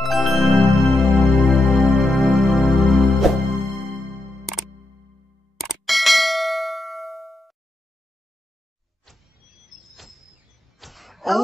Oh,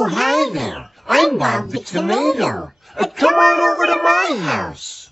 hi there. I'm Bob the Tomato. Uh, come on over to my house.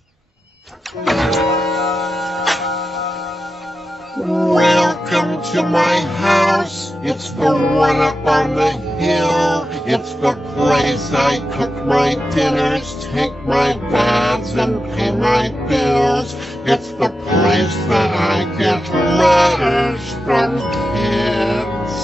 Welcome to my house. It's the one up on the hill. It's the place I cook my dinners, take my baths, and pay my bills. It's the place that I get letters from kids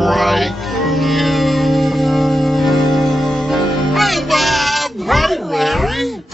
like you. Hi, Bob. Hi, Larry.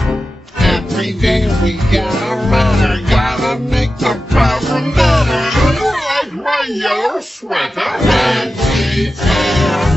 Every day we get a letter. Gotta make the problem better. Do You like my yellow sweater? Veggie Tales.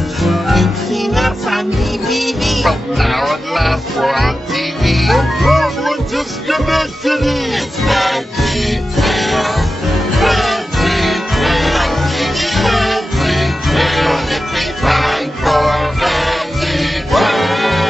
Now at last we're on TV. The problem disconnected. It's Veggie Tales. Veggie Tales. Veggie Tales. It's time for Veggie Tales.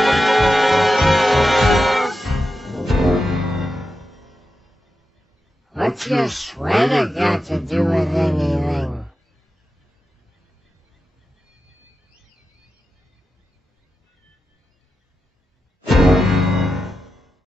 What's your sweater got to do with anything?